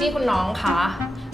นี่คุณน้องคะ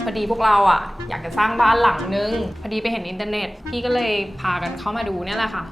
พอดีพวกเราอะอยากจะสร้างบ้านหลังนึง พอดีไปเห็นอินเทอร์เน็ต พี่ก็เลยพากันเข้ามาดูเนี่ยแหละค่ะ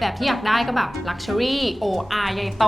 แบบที่อยากได้ก็แบบ Luxury OR ใหญ่โต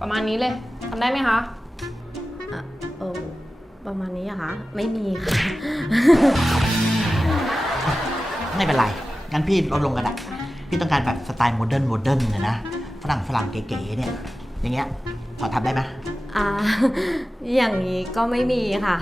ประมาณนี้เลยทำได้ไหมคะ อะเออประมาณนี้อะคะไม่มีค่ะ ไม่เป็นไร งั้นพี่ลดลงกันอะพี่ต้องการแบบสไตล์โมเดิร์นโมเดิร์นเลยนะ ฝรั่งฝรั่งเก๋ๆเนี่ย อย่างเงี้ย พอทำได้ไหม อ่า อย่างนี้ก็ไม่มีค่ะ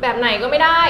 แบบไหนก็ไม่ได้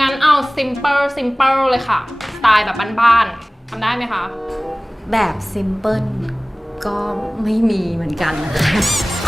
งั้นเอา simple simple เลยค่ะ สไตล์แบบบ้านๆทำได้ไหมคะ แบบซิมเพิลก็ไม่มีเหมือนกันนะคะ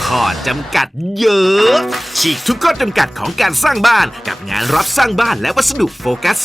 ข้อจำกัดเยอะ ฉีกทุกข้อจำกัดของการสร้างบ้านกับงานรับสร้างบ้านและวัสดุโฟกัส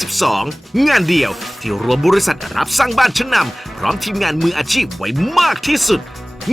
2022 งานเดียวที่รวมบริษัทรับสร้างบ้านชั้นนำพร้อมทีมงานมืออาชีพไว้มากที่สุด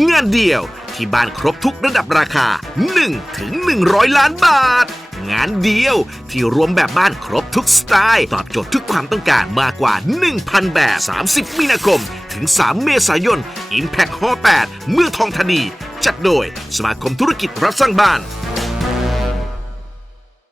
งานเดียวที่บ้านครบทุกระดับราคา 1 ถึง 100 ล้านบาท งานเดียวที่รวมแบบบ้านครบทุกสไตล์ ตอบโจทย์ทุกความต้องการมากกว่า 1,000 แบบ 30 มีนาคม ถึง 3 เมษายน Impact Hall 8เมืองทองธานี จัดโดยสมาคมธุรกิจรับสร้างบ้าน